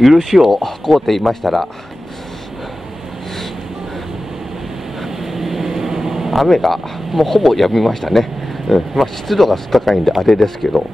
許しをこうていましたら雨がもうほぼ止みましたね、うん。まあ、湿度が高いんであれですけど。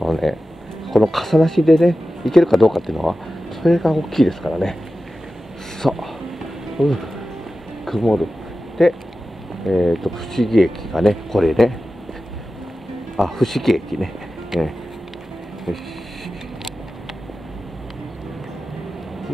あのねこの傘なしでねいけるかどうかっていうのはそれが大きいですからね。さあ、うん、曇る。でえっ、ー、と不思議駅がねこれね。あ不思議駅ね、えー、よし。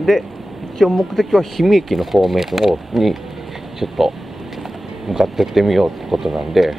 で一応目的は氷見駅の方面をにちょっと向かってってみようってことなんで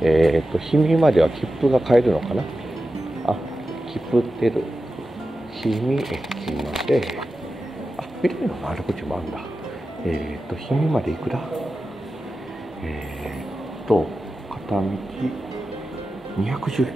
えっ、ー、と氷見までは切符が買えるのかな？あ切符売ってる。氷見駅まで。あ緑の丸口もあるんだ。えっ、ー、と氷見までいくらえっ、ー、と片道210円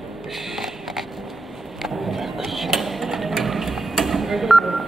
210円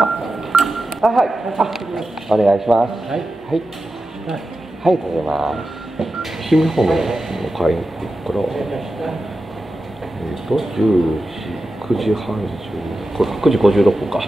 あ、はい。あ、お願いします。はい。はい。はい、食べます。氷見方面の買いに行くから、えっ、ー、と、10時、9時半、10これ9時56分か。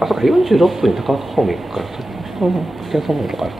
あ、そっか、46分に高岡方面行くから、そっちの人のお客様もいるから。へ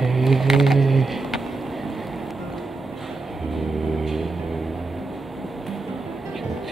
え。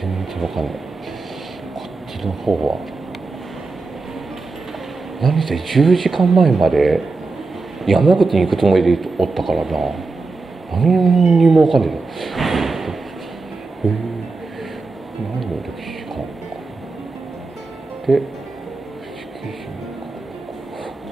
全然わかんない。の方は。何せ10時間前まで山口に行くつもりでおったからな。何にも分かんないのへえ何の歴史館か。で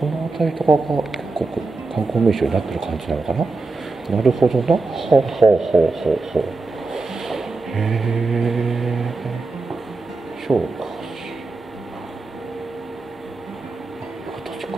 この辺りとかが結構観光名所になってる感じなのかな。なるほどな。ほうほうほうほうほうへえ。そうか。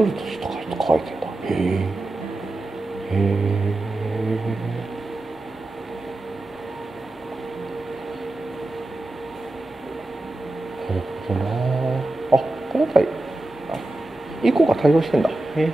来る年とかと書いてへえへえなるほどなあこの辺りイコが対応してんだ。へえ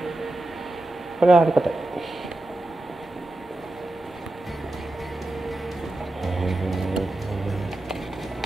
これはありがたい。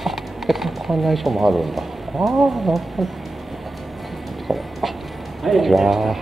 あ結婚案内所もあるんだ。ああなるほどこんにちは。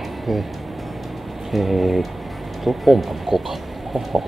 えー、っと、本番行こうか。はは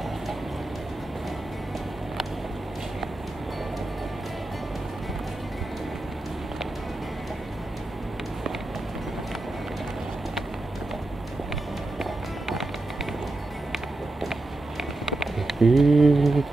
えー、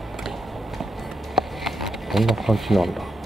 こんな感じなんだ。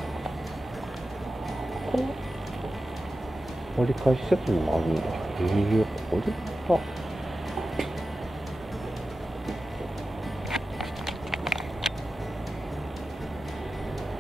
折り返し設備もあるんだ。へえこれか。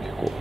結構、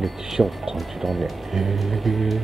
歴史ある感じだね。へえ。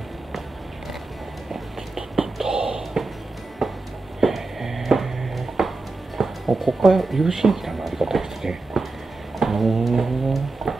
ここから有心機だな、ありがたいですね。うん。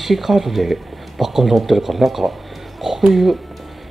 IC カードでばっかり乗ってるからなんかこういう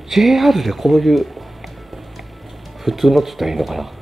JR でこういう普通のって言ったらいいのかな。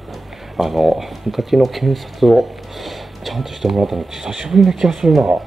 あのガチの検察をちゃんとしてもらったのって久しぶりな気がするな。こ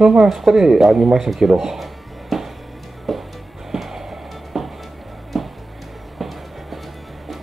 の前あそこでありましたけど。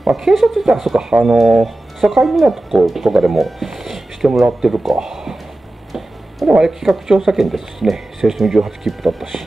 まあ警察ってあそっかあの境港とかでもしてもらってるか。でもあれ企画調査権ですしね、青春18切符だったし、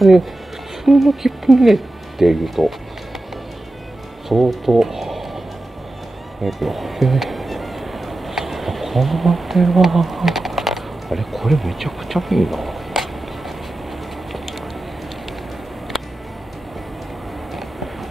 本当に普通の切符ねっていうと、相当、えっと、この辺は、あれ、これめちゃくちゃいいな。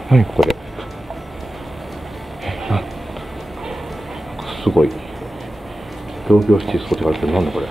何これ。え、な、なんかすごい。商業施設って書いてなんだこれ？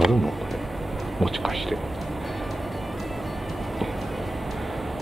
あるの？これもしかして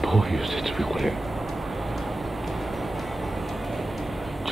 どういう設備これ？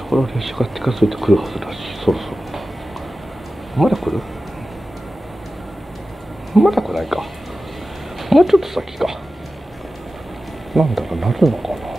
この列車が近づいてくるはずだし、そろそろ。まだ来る？まだ来ないか。もうちょっと先か。なんだろう、なるのかな？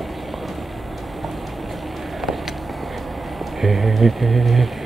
へえ。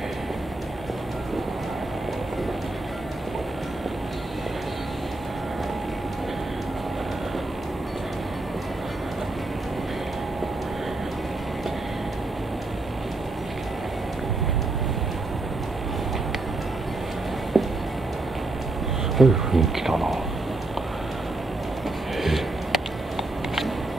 すごい雰囲気だな。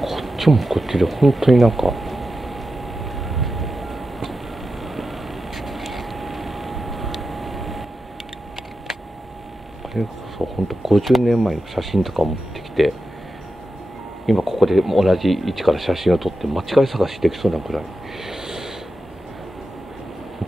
こっちもこっちで本当になんか、これこそ本当50年前の写真とか持ってきて、今ここで同じ位置から写真を撮って間違い探しできそうなくらい。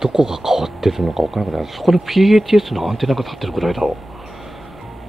どこが変わってるのかわからなくなる。そこに PATS のアンテナが立ってるぐらいだろ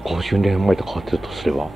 う。50年前と変わってるとすれば。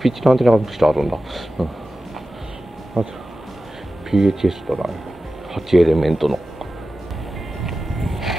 ピッチのアンテナがむしろあるんだ。うん。まず、PHS だな。8エレメントの。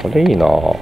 これいいなこ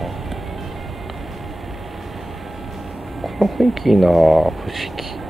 の雰囲気いいな不思議。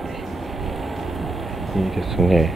いいですね。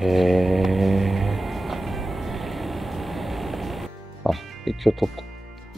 えー。あ一応取った、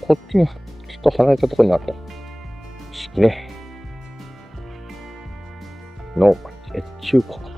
こっちにちょっと離れたところにあった。不思議ね。の、越中国です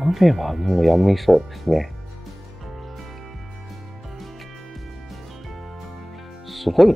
雨はもうやみそうですね。すごいな。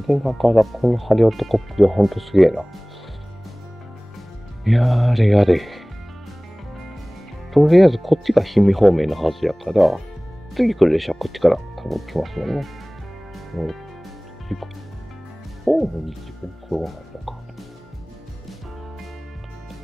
れだからこのハリオットコップでほんとすげえな。やれやれ。とりあえずこっちが氷見方面のはずやから、次来る列車はこっちから多分来ますよね。うん。ホームに時刻どうなのか。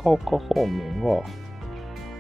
高岡方面は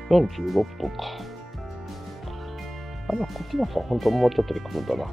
46分か。あら、こっちのさ、ほんともうちょっとで来るんだな。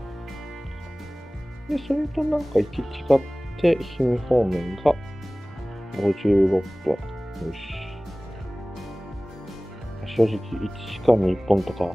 で、それとなんか行き違って、氷見方面が56分。よし。正直、1時間に1本とか、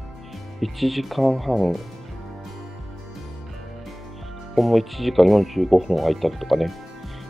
1時間半、ここも1時間45分空いたりとかね、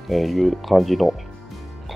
えー、いう感じの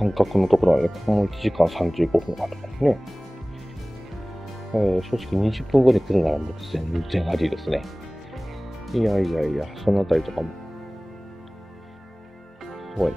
感覚のところはね、ここも1時間35分あるからね。えー、正直20分後に来るならもう全然ありですね。いやいやいや、そのあたりとかも。すごい。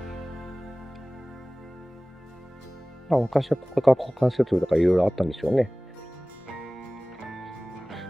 まあ、昔はここから交換設備とかいろいろあったんでしょうね。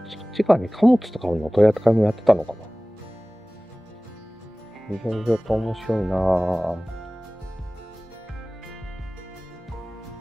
そっち側に貨物とかの取り扱いもやってたのかな。いろいろと面白いなぁ。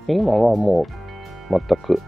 今はもう全く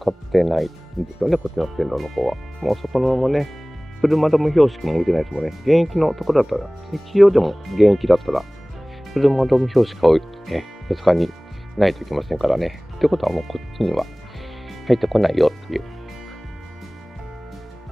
使ってないんですよね、こっちの線路の方は。もうそこのもね、フルマダム標識も置いてないですもんね。現役のところだったら、一応でも現役だったら、フルマダム標識が置いて、ね、2日にないといけませんからね。ってことはもうこっちには入ってこないよっていう。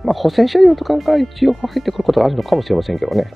まあ、補選車両とかが一応入ってくることがあるのかもしれませんけどね。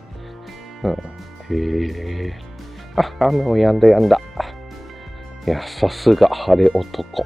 うん。へえ。あ、雨も止んだ止んだ。いや、さすが晴れ男。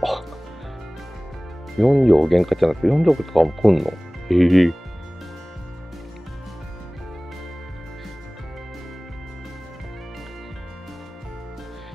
4両限界じゃなくて4両とかも来んの？へえ。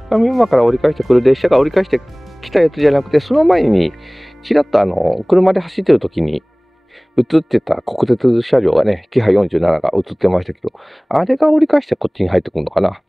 上馬から折り返してくる列車が折り返してきたやつじゃなくて、その前に、ちらっとあの、車で走ってる時に映ってた国鉄車両がね、キハ47が映ってましたけど、あれが折り返してこっちに入ってくるのかな？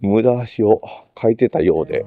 無駄足を書いてたようで、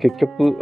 結局、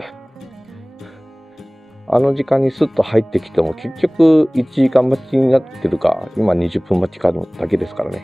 あの時間にスッと入ってきても、結局1時間待ちになってるか、今20分待ちかだけですからね。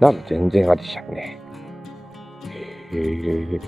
なら全然ありじゃんね。へえ。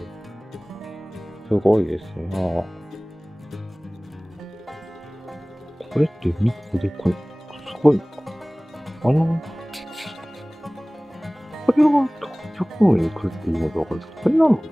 すごいですなこれって見てでこれ、すごい。あの、これはどこに行くっていうのがわかるんですこれなのこ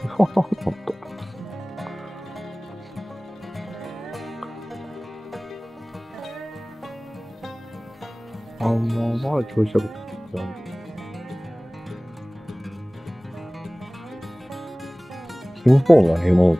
れは何だった。あんままだ食ってたんキムフォンがね、も、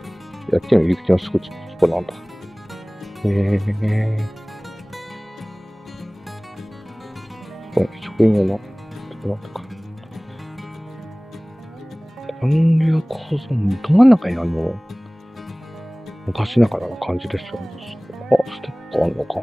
やってる入り口のすぐそこなんだ。へえ。ー。職員用な。ところとか。これは構造、ど真ん中にあの、昔ながらの感じですよね。あ、ステップあるのか。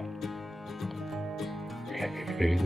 へえ。す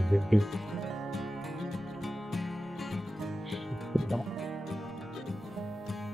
ごいな。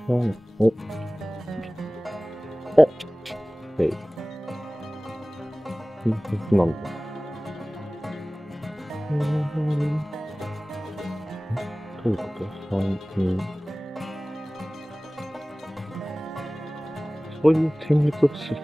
うん、お。お。えい。なんだ。そういう点滅をする。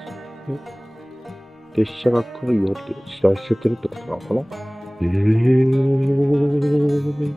列車が来るよって知らせてるってことなのかな？ええー。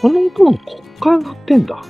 この音もこっから鳴ってんだ。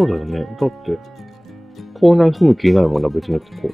そうだよね。だって、校内踏む気ないもんな、別のとこ。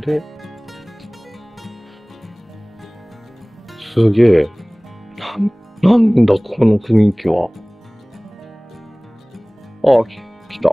で、すげえ。なん、なんだ、この雰囲気は。ああ、き来た。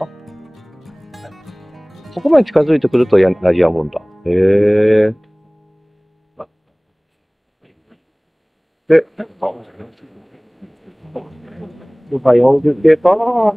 あ、ここまで近づいてくるとや鳴りやむんだ。へえ。で、あ、おはようございま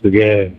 す。げえ。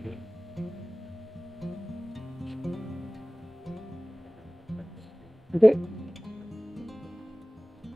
で、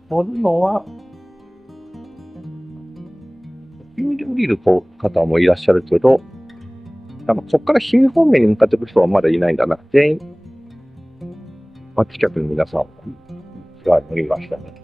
乗るのは、氷で降りる方もいらっしゃるけど、なんかそこから氷方面に向かっていく人はまだいないんだな。全員、町近くの皆さんが乗りましたね。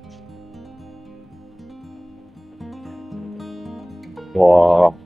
わあ。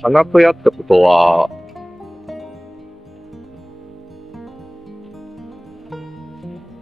花とやってことは、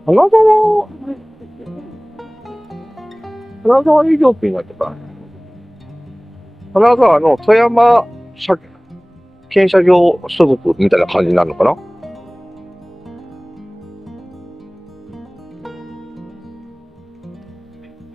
花沢、花沢営業っていうのはか金沢の富山車検車場所属みたいな感じになるのかな？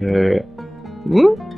えー、ん？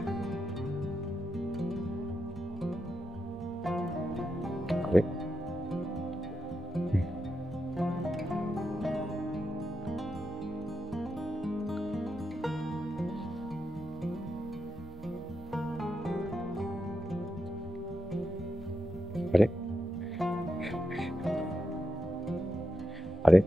あれ？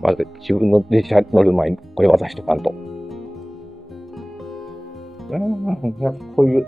まず自分の電車乗る前にこれ渡しとかんと。うん、こういう、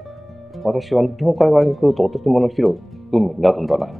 私は日本海側に来るとお得物拾う運命になるんだな。よ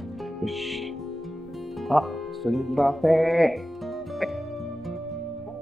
し。あ、すみません。はい。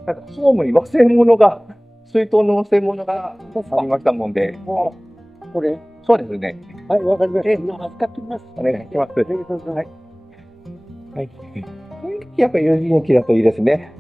なんかホームに忘れ物が、水筒の忘れ物がありましたもんで。これ？そうですね。はい、わかりました。預かってきます。お願いします。ありはい。やっぱ友人駅だといいですね。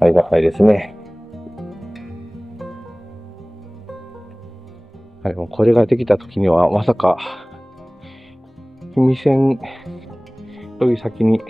ありがたいですね。はい、もうこれができた時には、まさか、氷見線より先に、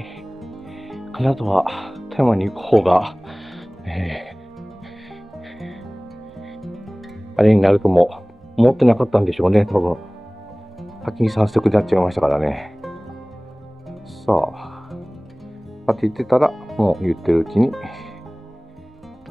金沢、富山に行く方が、えー、あれになるとも思ってなかったんでしょうね、多分。先に早速になっちゃいましたからね。さあ、あって言ってたら、もう言ってるうちに、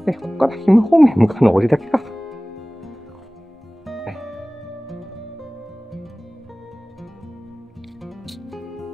で、ここから姫方面向かうの俺だけか。ち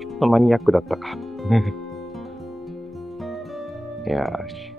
ょっとマニアックだったか。よし。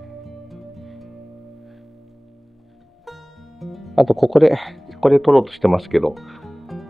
あと、ここで、ここで撮ろうとしてますけど、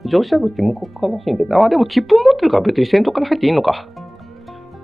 乗車口向こう側らしいんで、あ、でも切符持ってるから別に先頭から入っていいのか。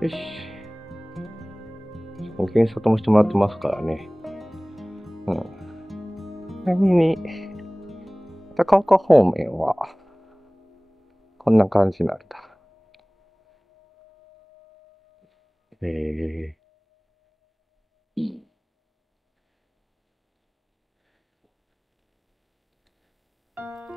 よし。保険証ともしてもらってますからね。うん。ちなみに、高岡方面は、こんな感じになんだ。えー、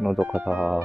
のどかだ。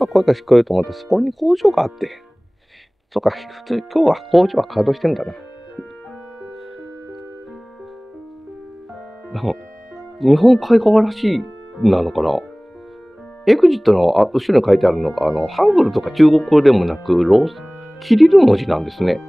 あ声が聞こえると思ったらそこに工場があって。そうか、普通、今日は工場は稼働してんだな。日本海側らしいなのかなエグジットのあ後ろに書いてあるのが、あの、ハングルとか中国語でもなく、ロース、キリル文字なんですね。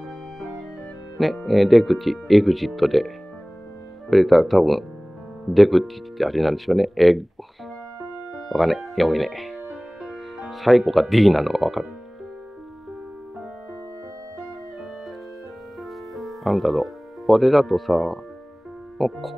ね、え出口、エグジットで。これたら多分、出口って言ってあれなんでしょうね。えーわかんない。読めね。最後が D なのがわかる。なんだろう。これだとさ、もうこ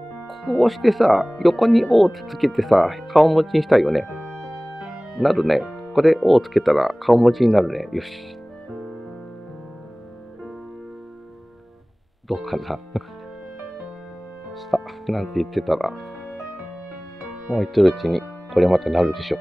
こうしてさ、横に O つつけてさ、顔文字にしたいよね。なるね。これ O つけたら顔文字になるね。よし。どうかな。さあ、なんて言ってたら、もう言ってるうちに、これまたなるでしょう。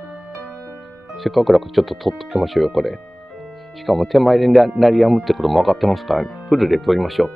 せっかくだからちょっと撮っときましょうよ、これ。しかも手前でな鳴り止むってことも分かってますから、ね、フルで撮りましょう。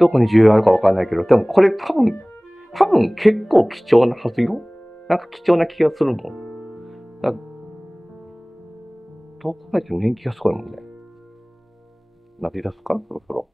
どこに重要あるか分かんないけど、でもこれ多分、多分結構貴重なはずよ。なんか貴重な気がするもん。だどう考えても年季がすごいもんね。なり出すか？そろそろ。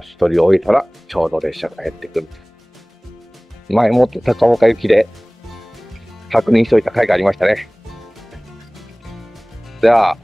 1人置いたら、ちょうど列車が減ってくる。前もって高岡行きで確認しといた回がありましたね。じゃあ、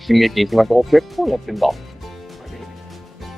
新駅行きましょう。結構やってんだ。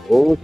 おー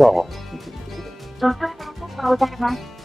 どうも。ごあ。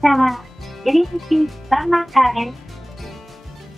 この列車は、入り口3番カーで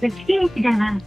す。内木駅では、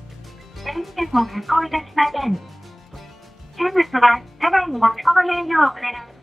電線を発行いたしません。見物は、ただに持ち込まないようお願いします。